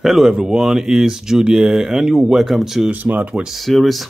Hello everyone, it's Jude here and you're welcome to Smartwatch series.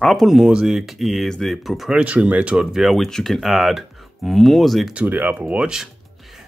Apple Music is the proprietary method via which you can add music to the Apple Watch.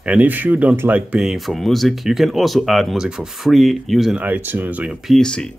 And if you don't like paying for music, you can also add music for free using iTunes on your PC.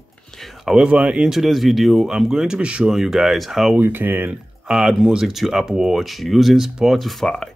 However, in today's video, I'm going to be showing you guys how you can add music to Apple Watch using Spotify.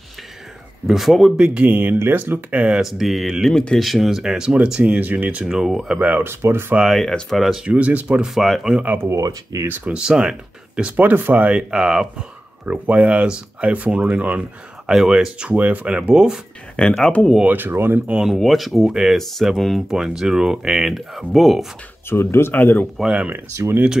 Before we begin, let's look at the limitations and some of the things you need to know about Spotify as far as using Spotify on your Apple Watch is concerned. The Spotify app requires iPhone running on iOS 12 and above, and Apple Watch running on Watch OS 7.0 and above. So those are the requirements. You will need to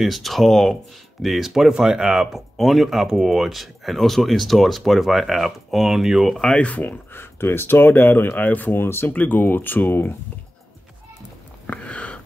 install the Spotify app on your Apple Watch and also install the Spotify app on your iPhone. To install that on your iPhone, simply go to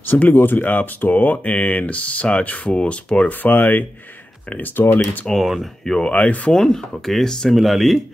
simply go to the App Store and search for Spotify and install it on your iPhone. Okay, similarly,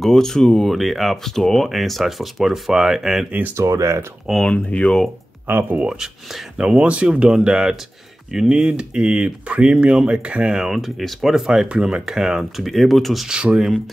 go to the App Store and search for Spotify and install that on your Apple Watch. Now, once you've done that, you need a premium account, a Spotify premium account to be able to stream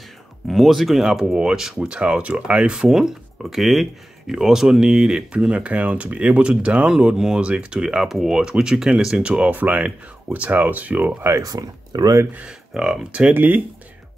music on your Apple Watch without your iPhone. Okay. You also need a premium account to be able to download music to the Apple Watch, which you can listen to offline without your iPhone. All right. Um, thirdly,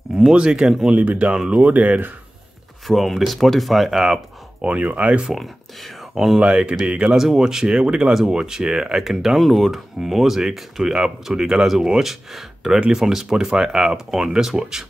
music can only be downloaded from the Spotify app on your iPhone. Unlike the Galaxy Watch here, with the Galaxy Watch here, I can download music to the app to the Galaxy Watch directly from the Spotify app on this watch.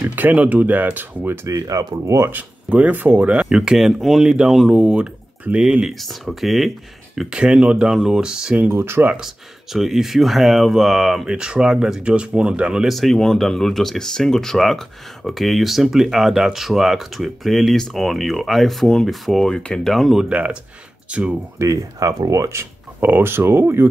You cannot do that with the Apple Watch. Going forward, you can only download playlists, okay? You cannot download single tracks. So if you have um, a track that you just want to download, let's say you want to download just a single track, okay, you simply add that track to a playlist on your iPhone before you can download that to the Apple Watch. Also, you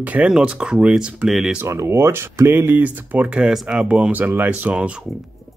cannot create playlists on the watch. Playlist, podcast, albums, and live songs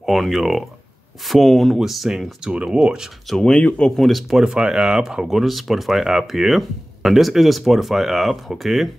on your phone will sync to the watch. So when you open the Spotify app, I'll go to the Spotify app here. And this is a Spotify app, okay?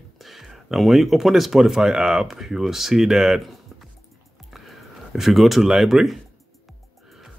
And when you open the Spotify app, you will see that if you go to library,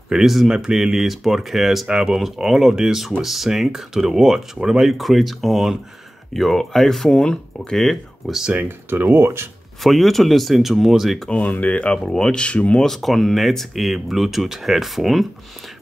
okay, this is my playlist, podcast, albums, all of this will sync to the watch. Whatever you create on your iPhone, okay, will sync to the watch. For you to listen to music on the Apple Watch, you must connect a Bluetooth headphone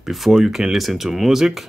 before you can listen to music.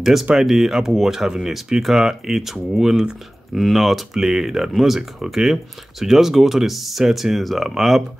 Despite the Apple Watch having a speaker, it will not play that music, okay? So just go to the settings um, app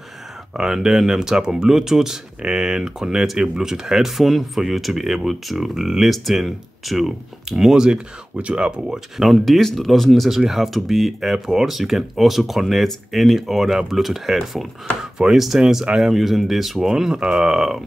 and then um, tap on Bluetooth and connect a Bluetooth headphone for you to be able to listen to music with your Apple Watch. Now, this doesn't necessarily have to be AirPods. You can also connect any other Bluetooth headphone. For instance, I am using this one. Uh,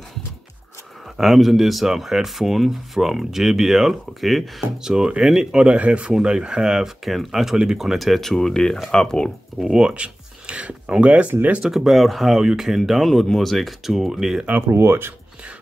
I'm using this um, headphone from JBL. Okay, so any other headphone that you have can actually be connected to the Apple Watch. Now, guys, let's talk about how you can download music to the Apple Watch.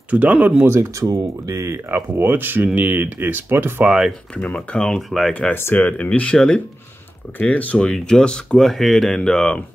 To download music to the Apple Watch, you need a Spotify premium account, like I said initially. Okay, so you just go ahead and um,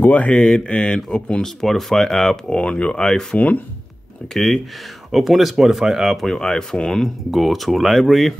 go ahead and open Spotify app on your iPhone okay? Open the spotify app on your iphone. Go to library.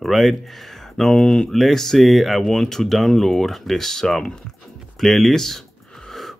Right now let's say i want to download this um, playlist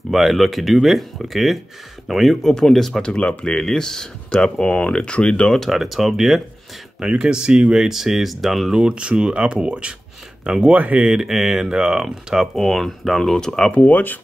by lucky dube. Okay? Now when you open this particular playlist tap on the three dot at the top there. Now you can see where it says download to apple watch. Now go ahead and um, tap on download to apple watch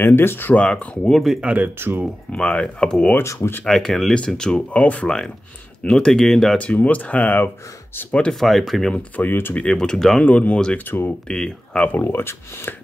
and this track will be added to my Apple Watch, which I can listen to offline. Note again that you must have Spotify Premium for you to be able to download music to the Apple Watch.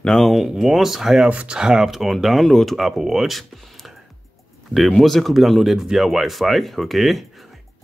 Now, once I have tapped on download to Apple Watch, the music will be downloaded via Wi-Fi, okay?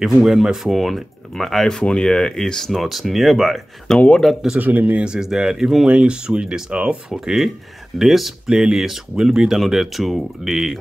Even when my phone, my iPhone here is not nearby. Now, what that necessarily means is that even when you switch this off, okay, this playlist will be downloaded to the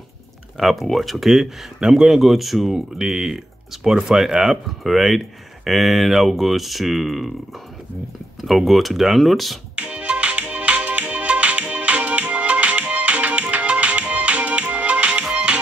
Apple Watch. Okay, now I'm to go to the Spotify app, right? and I'll go to I'll go to downloads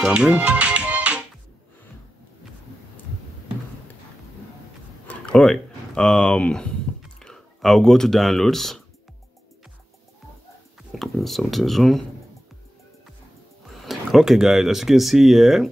coming all right um I'll go to downloads. Something zoom. Okay guys as you can see here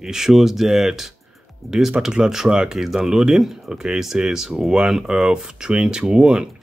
it shows that this particular track is downloading. Okay it says one of 21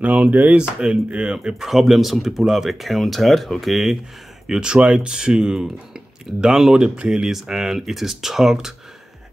now there is a, a problem some people have encountered okay? You try to download a playlist and it is stuck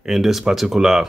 in this particular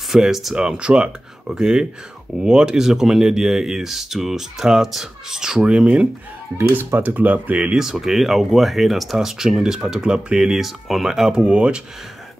first um, track okay? What is recommended here is to start streaming this particular playlist okay? I'll go ahead and start streaming this particular playlist on my apple watch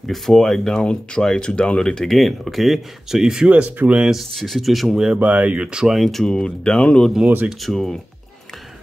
before i now try to download it again okay? So if you experience a situation whereby you're trying to download music to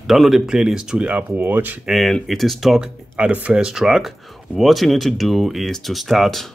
download a playlist to the apple watch and it is stuck at the first track what you need to do is to start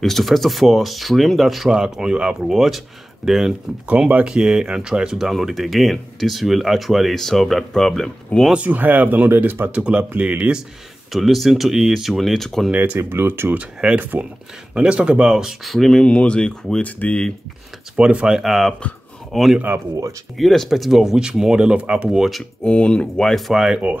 is to first of all stream that track on your apple watch then come back here and try to download it again. This will actually solve that problem. Once you have downloaded this particular playlist, to listen to it, you will need to connect a Bluetooth headphone. Now let's talk about streaming music with the Spotify app on your Apple Watch. Irrespective of which model of Apple Watch you own, Wi-Fi or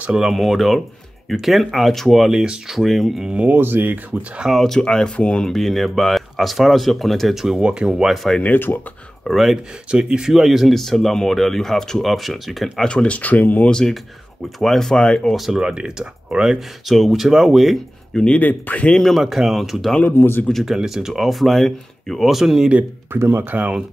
cellular model, you can actually stream music without your iPhone being nearby as far as you're connected to a working Wi-Fi network. All right. So if you are using the cellular model, you have two options. You can actually stream music with Wi-Fi or cellular data. All right. So whichever way, you need a premium account to download music which you can listen to offline. You also need a premium account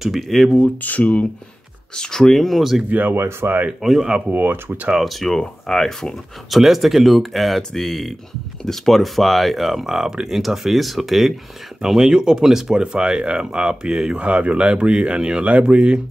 to be able to stream music via Wi-Fi on your Apple Watch without your iPhone. So let's take a look at the the Spotify um, app, the interface. Okay, now when you open the Spotify um, app here, you have your library, and your library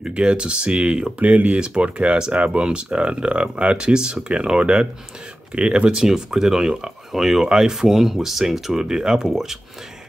you get to see your playlist, podcasts, albums, and um, artists. Okay, and all that. Okay, everything you've created on your on your iPhone will sync to the Apple Watch.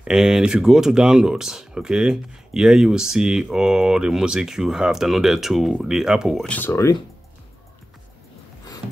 And if you go to downloads, okay, here you will see all the music you have downloaded to the Apple Watch, sorry.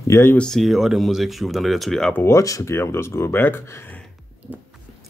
Here you will see all the music you've downloaded to the Apple Watch. Okay, I will just go back.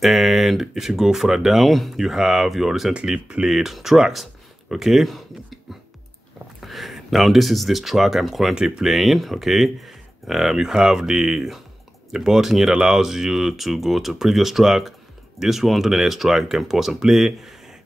And if you go further down, you have your recently played tracks. Okay. Now this is this track I'm currently playing. Okay. Um, you have the the button here that allows you to go to previous track this one to the next track you can pause and play.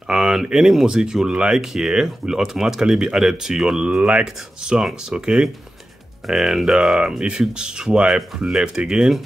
And any music you like here will automatically be added to your liked songs okay? And um, if you swipe left again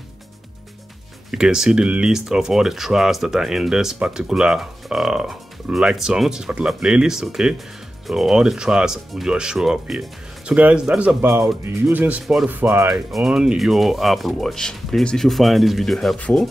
you can see the list of all the tracks that are in this particular uh, liked songs this particular playlist okay? So all the tracks will just show up here. So guys that is about using spotify on your apple watch. Please if you find this video helpful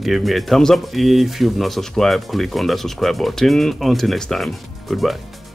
give me a thumbs up. If you've not subscribed click on that subscribe button. Until next time goodbye